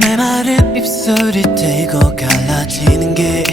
내 말은 입술이 떼고 갈라지는 게.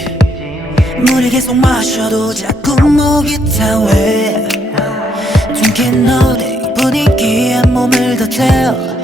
물을 계속 마셔도 자꾸 목이 타왜 좀긴 너네 분위기에 몸을 더 태워.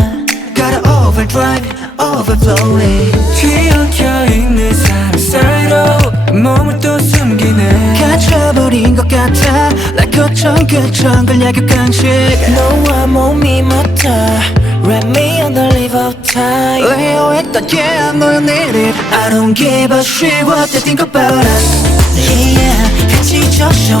Oh, Drive. overflowing 뒤엉켜 있는 사람 사이로 몸을 또 숨기네 갇혀버린 것 같아 Like 거청 그청 근력의 강식 너와 몸이 맞다 Wrap me on the leave of time 의외했던 yeah 너의 내립 I don't give a shit what they think about us Yeah yeah 같이 적셔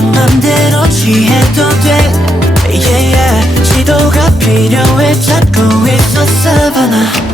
맘대로 취해도 돼 Yeah yeah 지도가 필요해 찾고 있어 Savannah 들릴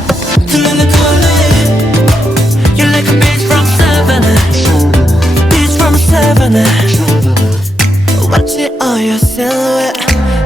Watch it all your silhouette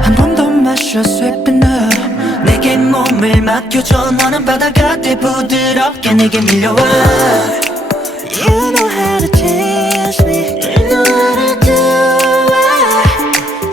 한번 더 마셔 sweeping up 내게 몸을 맡겨줘 너는 바다가 돼 부드럽게 내게 밀려와 You know how to tease me You know how to do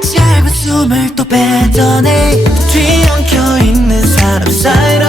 it 짧은 숨을 또 뱉어내 뒤엉켜 있는 사람 사이로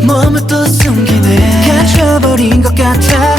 몸을 또 숨기네 갇혀버린 것 같아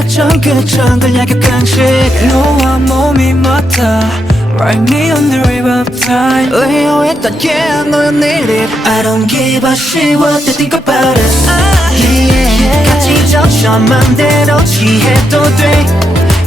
Like 거청 그청 근력의 강식 너와 몸이 맞다 Write me on the river of time 의외했던 yeah 너의 내립 I don't give a shit what they think about us yeah, yeah. 같이 적셔 맘대로 취해도 돼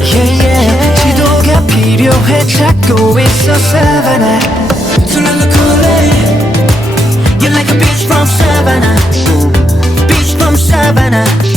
yeah, yeah. 지도가 필요해 찾고 있어 Savannah 술래를 콜레 You're like a bitch from Savannah Bitch from Savannah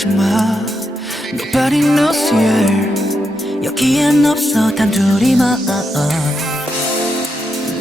하지 마 Nobody knows here 여기엔 없어 단둘이만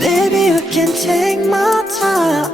Baby we can take my time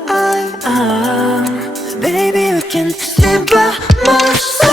Baby we can stand by my side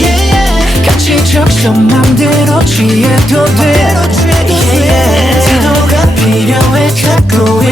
yeah, yeah. 같이 적셔 맘대로 취해도 돼 yeah, yeah. 지도가 필요해 찾고